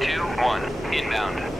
two, one, inbound.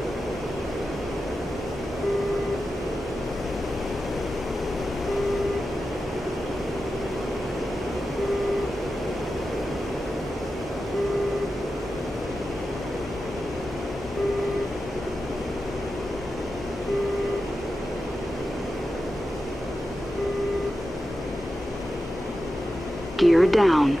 Gear down.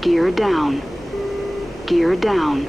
Gear down. Gear down.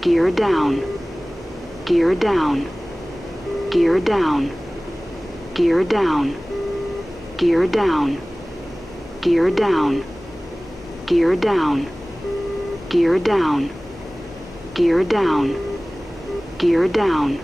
Gear down. Gear down. Gear down. Gear down. Gear down. Gear down. Gear down. Gear down. Gear down. Gear down.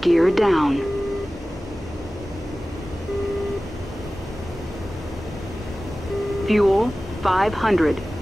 Gear down. Fuel 500.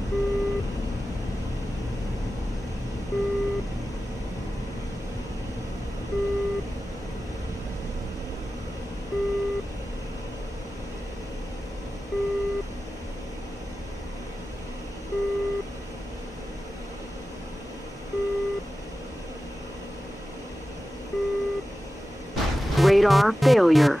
Radar failure.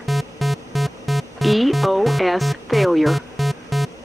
EOS failure.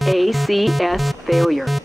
ACS failure.